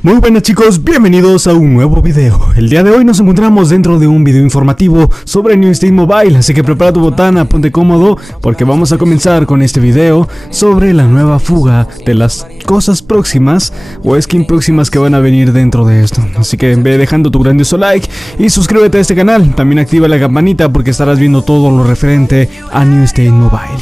Muy buenas chicos, bienvenidos a un nuevo video. El día de hoy nos encontramos dentro de un video informativo sobre New State Mobile, así que prepara tu botana, ponte cómodo, porque vamos a comenzar con este video sobre la nueva fuga de las cosas próximas o skin próximas que van a venir dentro de esto. Así que ve dejando tu grandioso like y suscríbete a este canal, también activa la campanita porque estarás viendo todo lo referente a New State Mobile.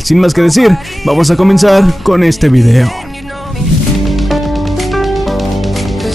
Sin más que decir, vamos a comenzar con este video.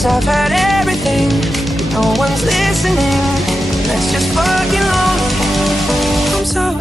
Cause I've had everything, no one's listening. That's just fucking lonely. I'm so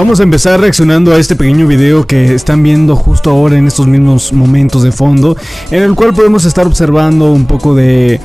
Vamos a empezar reaccionando a este pequeño video que están viendo justo ahora en estos mismos momentos de fondo, en el cual podemos estar observando un poco de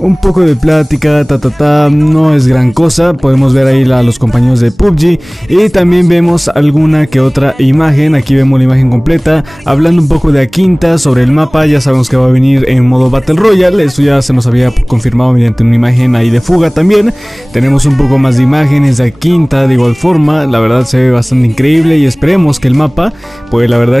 un poco de plática, ta ta ta, no es gran cosa, podemos ver ahí a los compañeros de PUBG y también vemos alguna que otra imagen, aquí vemos la imagen completa, hablando un poco de Aquinta sobre el mapa, ya sabemos que va a venir en modo Battle Royale, eso ya se nos había confirmado mediante una imagen ahí de fuga también, tenemos un poco más de imágenes de Aquinta de igual forma, la verdad se ve bastante increíble y esperemos que el mapa, pues la verdad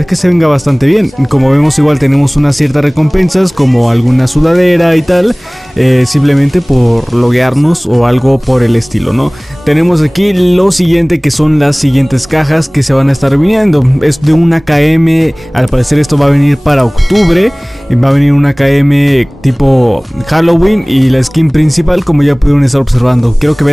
es que se venga bastante bien, como vemos igual tenemos unas ciertas recompensas como alguna sudadera y tal, eh, simplemente por loguearnos o algo por el estilo, ¿no? Tenemos aquí lo siguiente que son las siguientes cajas que se van a estar viniendo. Es de una KM, al parecer esto va a venir para octubre. Va a venir una KM tipo Halloween y la skin principal como ya pudieron estar observando. Quiero que me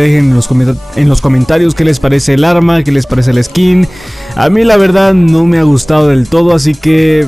dejen en los, en los comentarios qué les parece el arma, qué les parece la skin. A mí la verdad no me ha gustado del todo, así que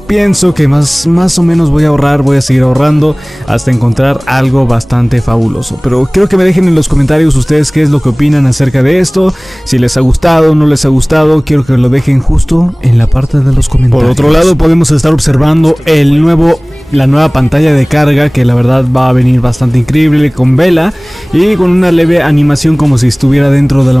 pienso que más, más o menos voy a ahorrar, voy a seguir ahorrando hasta encontrar algo bastante fabuloso. Pero quiero que me dejen en los comentarios ustedes qué es lo que opinan acerca de esto, si les ha gustado, no les ha gustado, quiero que lo dejen justo en la parte de los comentarios. Por otro lado podemos estar observando el nuevo, la nueva pantalla de carga que la verdad va a venir bastante increíble con vela y con una leve animación como si estuviera dentro de la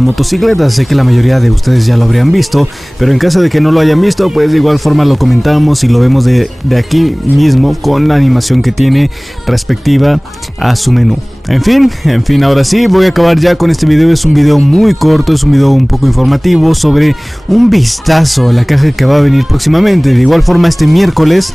motocicleta. Sé que la mayoría de ustedes ya lo habrían visto, pero en caso de que no lo hayan visto, pues de igual forma lo comentamos y lo vemos de, de aquí mismo con la animación que tiene respectiva a su menú. En fin, en fin, ahora sí, voy a acabar ya con este video. Es un video muy corto, es un video un poco informativo sobre un vistazo a la caja que va a venir próximamente. De igual forma, este miércoles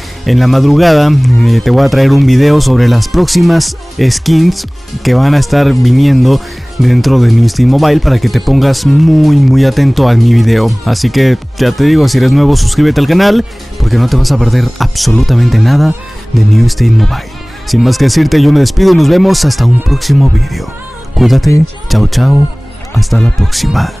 en la madrugada eh, te voy a traer un video sobre las próximas skins que van a estar viniendo dentro de New Steam Mobile para que te pongas muy muy atento a mi video. Así que ya te digo, si eres nuevo suscríbete al canal porque no te vas a perder absolutamente nada de New Steam Mobile. Sin más que decirte, yo me despido y nos vemos hasta un próximo video. Cuídate, chao chao, hasta la próxima.